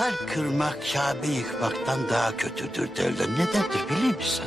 Kalp kırmak Kabe yıkmaktan daha kötüdür derler. Nedendir biliyor musun?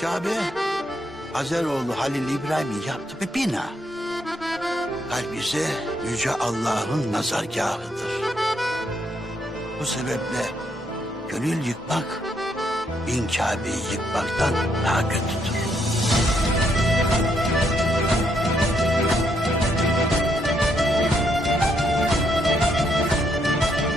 Kabe Azeroğlu Halil İbrahim'in yaptığı bir bina. Kalp ise Yüce Allah'ın nazargahıdır. Bu sebeple gönül yıkmak bin Kabe'yi yıkmaktan daha kötüdür.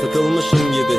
Sıkılmışım gibi.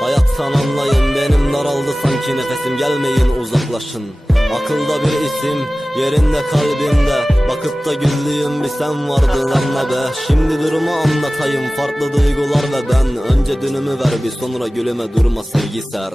Hayattan anlayın benim daraldı sanki nefesim. Gelmeyin uzaklaşın. Akılda bir isim yerinde kalbimde. Bakıp da güldüğüm bir sen vardın anla be. Şimdi durumu anlatayım farklı duygular ve ben. Önce dünümü ver bir sonra gülüme durma sevgi ser.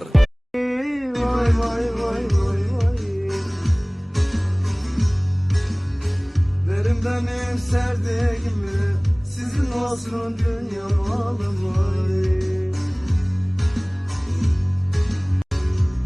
Vay vay Sizin olsun dünya malı. Vay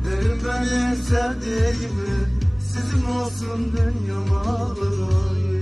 Verin benim sevdiğimi Sizin olsun dünya malı. Vay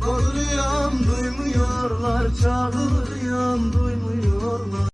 Bağırıyan duymuyorlar Çağırıyan duymuyorlar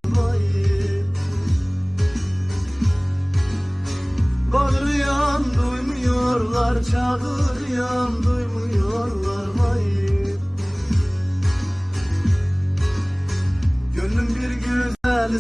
Bağırıyan duymuyorlar Çağırıyan duymuyorlar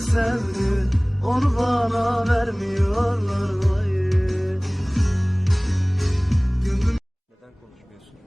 sevdi Onu bana vermiyorlar vay Neden konuşmuyorsun?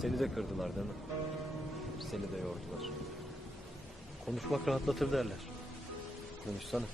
Seni de kırdılar değil mi? Seni de yordular. Konuşmak rahatlatır derler. Konuşsana.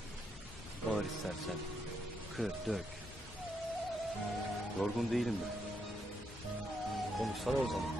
Bağır istersen. Kır, dök. Yorgun değilim ben. Konuşsana o zaman.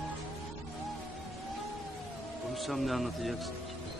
Konuşsam ne anlatacaksın ki?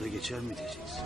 da geçer mi diyeceksin?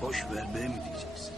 Boş ver be mi diyeceksin?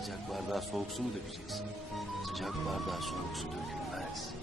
Sıcak bardağa soğuk su mu dökeceksin? Sıcak bardağa soğuk su dökülmez.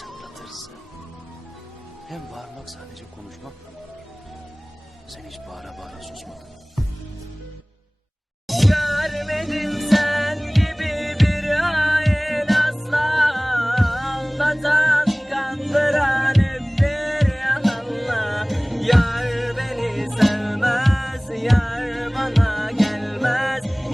Çatlatırsın. Hem bağırmak sadece konuşmakla mı? Sen hiç bağıra bağıra susmadın. Görmedim